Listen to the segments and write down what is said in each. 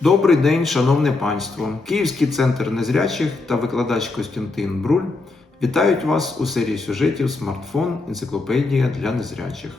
Добрий день, шановне панство! Київський центр незрячих та викладач Костянтин Бруль вітають вас у серії сюжетів Смартфон Енциклопедія для незрячих.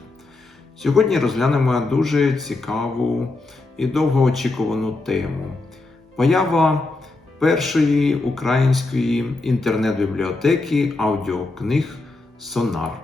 Сьогодні розглянемо дуже цікаву і довгоочікувану тему: поява першої української інтернет-бібліотеки аудіокниг Сонар.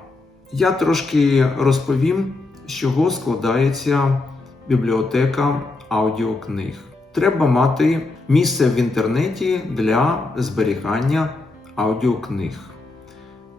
Я трошки розповім, з чого складається бібліотека аудіокниг. Треба мати місце в інтернеті для зберігання аудіокниг.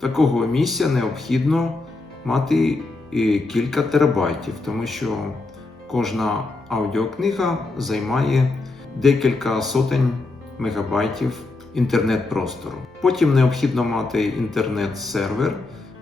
Такого місця необхідно мати і кілька терабайтів, тому що кожна аудіокнига займає декілька сотень мегабайтів інтернет-простору. Потім необхідно мати інтернет-сервер,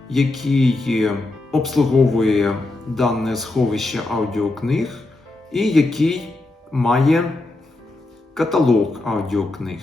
який обслуговує дане сховище аудіокниг і який має каталог аудіокниг,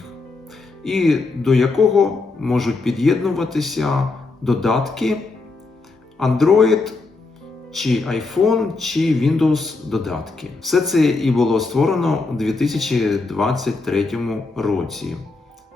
і до якого можуть під'єднуватися додатки Android чи iPhone, чи Windows додатки. Все це і було створено у 2023 році.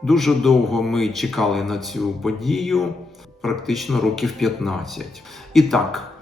Дуже довго ми чекали на цю подію, практично років 15. І так,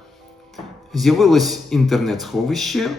з'явилось інтернет-сховище,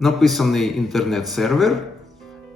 написаний інтернет-сервер,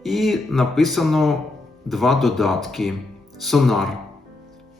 і написано два додатки: Sonar.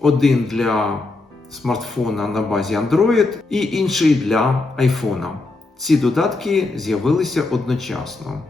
Один для смартфона на базі Android і інший для iPhone. Ці додатки з'явилися одночасно.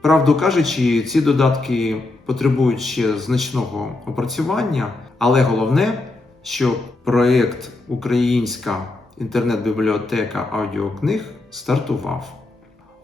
Правду кажучи, ці додатки потребують ще значного опрацювання, але головне, що проєкт Українська інтернет-бібліотека аудіокниг стартував.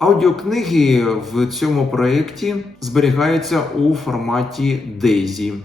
Аудіокниги в цьому проєкті зберігаються у форматі DAISY.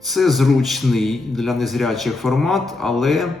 Це зручний для незрячих формат, але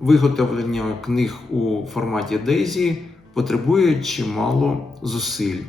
виготовлення книг у форматі DAISY потребує чимало зусиль.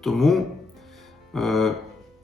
Тому е,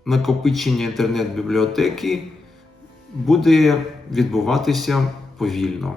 накопичення інтернет-бібліотеки буде відбуватися повільно.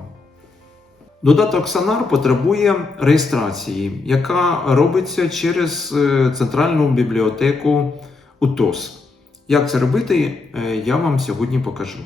Додаток Sonar потребує реєстрації, яка робиться через е, центральну бібліотеку УТОС. Як це робити, е, я вам сьогодні покажу.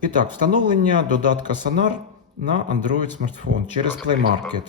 І так, встановлення додатка Sonar на Android смартфон через Play Market.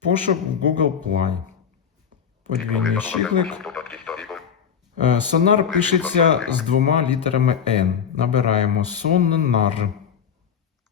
Пошук в Google Play. Подвійний щиклик. Е, Sonar пишеться з двома літерами N. Набираємо Sonar.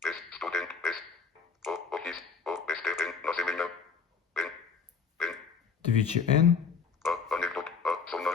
С. Студент. С. О. Офіс. О. СТН. Населення. Н. Н. Двічі N. Сонар.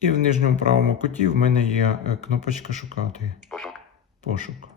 І в нижньому правому куті в мене є е, кнопочка шукати. Пошук. Пошук.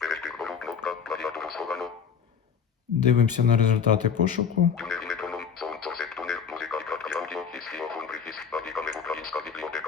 Перейти вгору кнопка. Клавіатуру сховано. Дивимося на результати пошуку. Тюнер і метроном. Сон. Сорсет. Тюнер. Музика і кратки аудіо. Із фіофон. Прифіс. Адікаме. Українська бібліотека.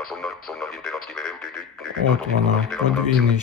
Сонар. Сонар. Інтерактиве. МТТ. От вона, подвійний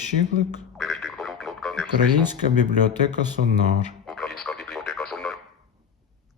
вгору Українська бібліотека Sonar. Українська бібліотека Сонар.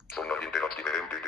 Сонар інтерактиве МТТ.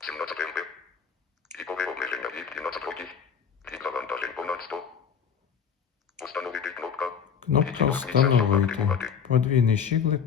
17 МП. Вікове обмеження від 12 років. Від завантажень понад 100. Установити кнопка. Встановити. Подвійний щиглик.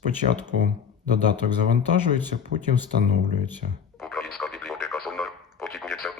Спочатку додаток завантажується, потім встановлюється. Українська бібліотека Сонар. Очікується 0%.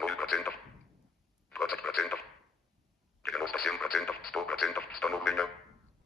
20%. 97%. 100% встановлення.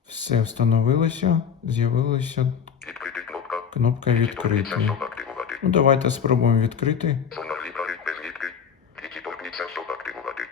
Все встановилося, з'явилася Відкрити кнопка. кнопка активувати. Ну, давайте спробуємо відкрити. Сонар лібрари без нітки. Відкрити, щоб активувати.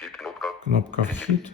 Хід кнопка. Кнопка вхід.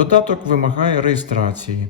Додаток вимагає реєстрації.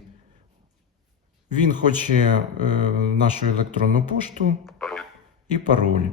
Він хоче е, нашу електронну пошту Пароль. і пароль,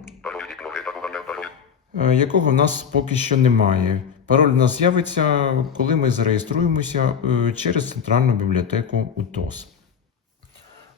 е, якого в нас поки що немає. Пароль в нас з'явиться, коли ми зареєструємося е, через центральну бібліотеку УТОС.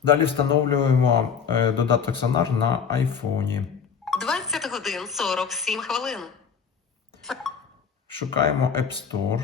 Далі встановлюємо е, додаток Sonar на айфоні. 20 годин 47 хвилин. Шукаємо App Store,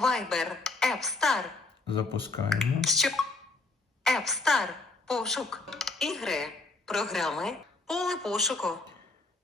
Viber, App Star. запускаємо. Що? App Star. Пошук. Ігри. Програми. Поле пошуку.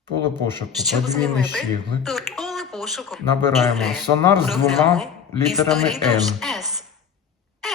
Поле пошуку, Щоб подвійний змінити, щіглик. то поле пошуку. Набираємо Ігри. сонар з Програми. двома літерами Історії N. дощ. С.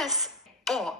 С. О.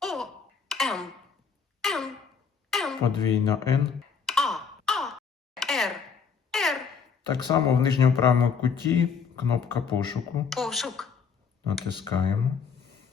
О. М. М. М. Подвійна N. А. А. Р. Р. Так само в нижньому правому куті кнопка пошуку. Пошук. Натискаємо.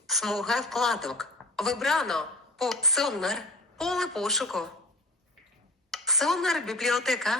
Смуга вкладок. Вибрано. По Сонар. Поле пошуку. Сонар бібліотека.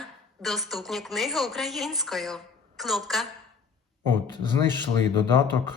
Доступні книги українською. Кнопка. От, знайшли додаток.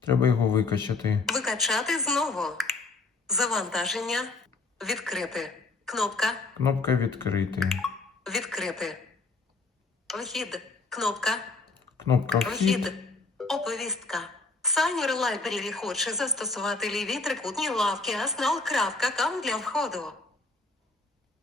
Треба його викачати. Викачати знову. Завантаження. Відкрити. Кнопка. Кнопка відкрити. Відкрити. Вхід. Кнопка. Кнопка вхід. Оповістка. Сайнер Library хоче застосувати ліві трикутні лавки Asnal.com для входу.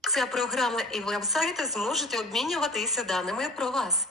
Ця програма і веб-сайти зможуть обмінюватися даними про вас.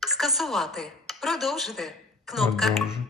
Скасувати. Продовжити. Кнопка. Продовжити.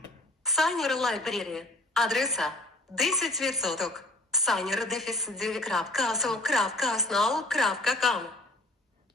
Сайнер Library. Адреса 10%. Signer.asnal.com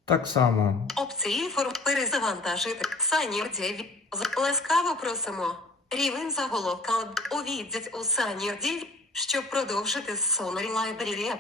Так само Опції форм перезавантажити. 9. Ласкаво просимо. Рівень заголовка увійдіть у Сайнір 9, щоб продовжити Sonary Library App.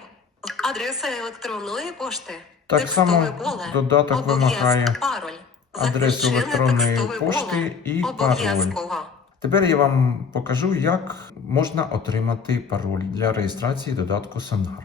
Адреса електронної пошти. Так Текстове само поле. додаток вимагає пароль. адресу електронної пошти і пароль. Обов'язково. Тепер я вам покажу, як можна отримати пароль для реєстрації додатку Sonar.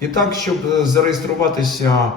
І так, щоб зареєструватися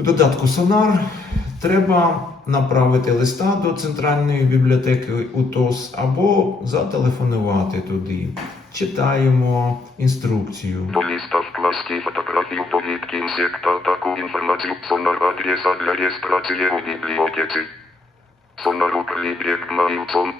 у додатку Sonar, треба направити листа до центральної бібліотеки УТОС або зателефонувати туди. Читаємо інструкцію. До листа вкласти фотографію повідки інсекта, таку інформацію, сонар адреса для реєстрації у бібліотеці. Сонар Укрлібрек Маюцон.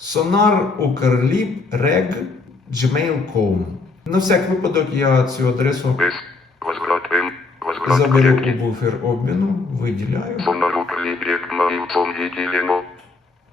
Sonar Укрліп Рег gmail.com. На всяк випадок я цю адресу С. Заберу буфер обміну, виділяю,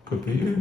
копіюю.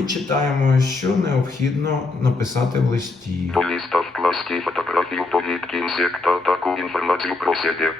І читаємо, що необхідно написати в листі. До листа вкласти фотографію повідки інсекта, таку інформацію про себе.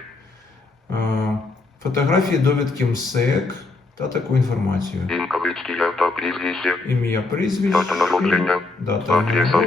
Е, Фотографії довідки МСЕК та таку інформацію. Ім'я, прізвище, Дата народження. дата Адреса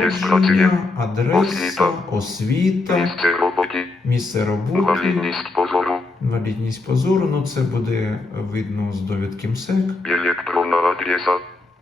адреса, Освіта. освіта, Місце роботи. місце роботи, Інвалідність позору. інвалідність позору. Ну це буде видно з довідки МСЕК. Електронна адреса.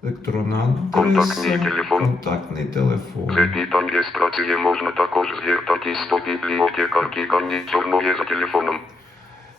Електронна Контактний телефон. контактний телефон. Питань реєстрації можна також звертатись до бібліотекарки Канні Чорної за телефоном.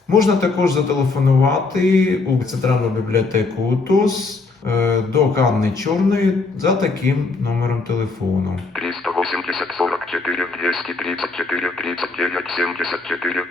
Можна також зателефонувати у центральну бібліотеку УТОС Е, до Ганни Чорної за таким номером телефону. 380 44 234 39 74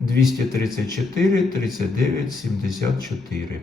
234 39 74.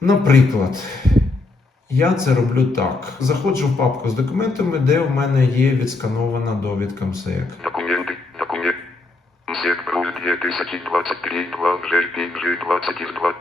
Наприклад, я це роблю так. Заходжу в папку з документами, де в мене є відсканована довідка МСЕК. Документи, документи. МСЕК 2023 2 жп 20 із 2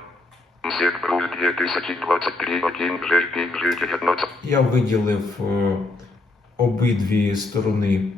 я виділив е, обидві сторони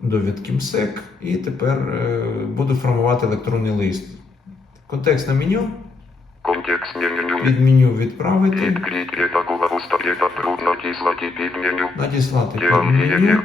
довідки МСЕК і тепер е, буду формувати електронний лист. Контекстне меню меню. від меню відправити, надіслати під меню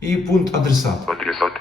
і пункт адресат. Адресат.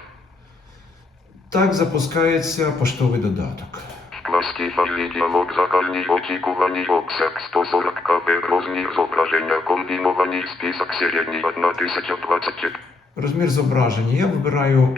Так запускається поштовий додаток. Вкласти файлі діалог закальні очікувані обсяг 140 кб розмір зображення комбінований список середній 1024. Розмір зображення. Я вибираю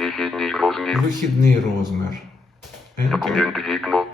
вихідний розмір. вихідний розмір. Документ вікно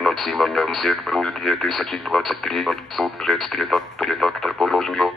надсилання МСЕК Бруль 2023 Субжест редактор порожньо.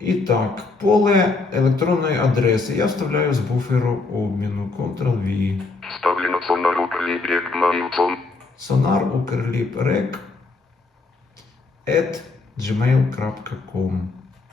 І так, поле електронної адреси я вставляю з буферу обміну Ctrl-V. Вставлено сонару клібрек Маюцон. Sonar Укрліп Рек at gmail.com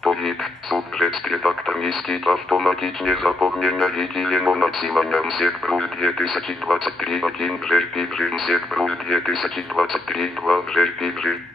Повід, субжесть редактор містить автоматичне заповнення відділено націленням Секпруль 2023 1 Жерпіджин Секпруль 2023 2 Жерпіджин. Полі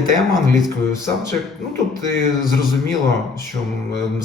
тема англійською subject. Ну тут зрозуміло, що м,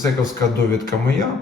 довідка моя.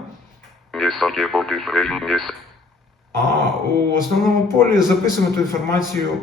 А у основному полі записуємо ту інформацію,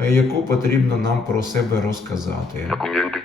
е, яку потрібно нам про себе розказати. Документи.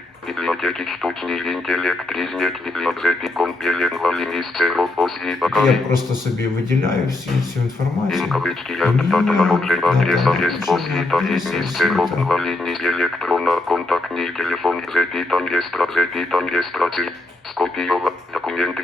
Бібліотеки штучний інтелект різнять бібліотеки компілінгвалі місце освіта Я просто собі виділяю всю цю інформацію. Інкавички я дата народження адреса є освіта і місце інвалідність електронна контактний телефон запитан реєстра запитан реєстрації скопійова документи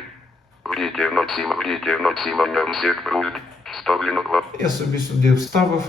Вріте націм вріте націмання секпруль вставлено гла Я собі сюди вставив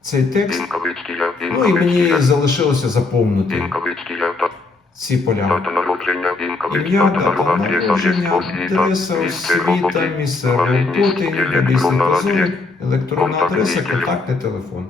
цей текст. Інкавички я Ну і мені інкавички я залишилося заповнити інкавички я та ці поля. дата народження інкавички Ім'я, дата народження адреса освіта місце роботи місце інвалідність електронна зони, адреса електронна контактний адреса, телефон. контактний телефон.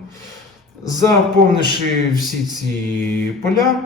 Заповнивши всі ці поля,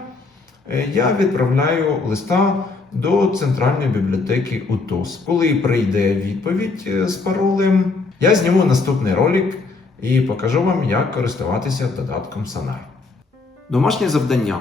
е, я відправляю листа до центральної бібліотеки УТОС. Коли прийде відповідь е, з паролем, я зніму наступний ролик і покажу вам, як користуватися додатком Sonar. Домашнє завдання.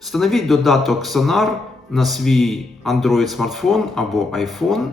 Встановіть додаток Sonar на свій Android смартфон або iPhone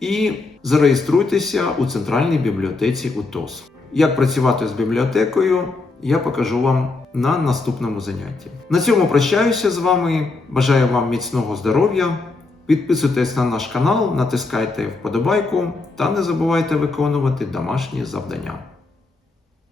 і зареєструйтеся у центральній бібліотеці УТОС. Як працювати з бібліотекою, я покажу вам на наступному занятті. На цьому прощаюся з вами. Бажаю вам міцного здоров'я. Підписуйтесь на наш канал, натискайте вподобайку та не забувайте виконувати домашні завдання.